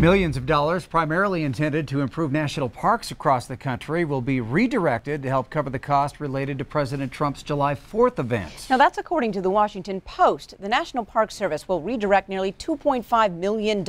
Millions of dollars, primarily intended to improve national parks across the country, will be redirected to help cover the cost related to President Trump's July 4th event. Now, that's according to the Washington Post. The National Park Service will redirect nearly $2.5 million.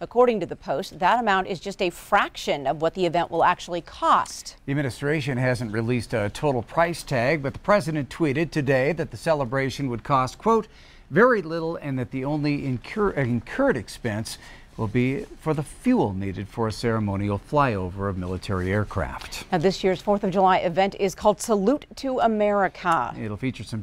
According to the Post, that amount is just a fraction of what the event will actually cost. The administration hasn't released a total price tag, but the president tweeted today that the celebration would cost, quote, very little and that the only incur incurred expense will be for the fuel needed for a ceremonial flyover of military aircraft. Now, this year's 4th of July event is called Salute to America. It'll feature some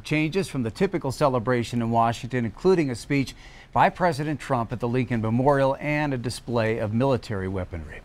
changes from the typical celebration in Washington, including a speech by President Trump at the Lincoln Memorial and a display of military weaponry.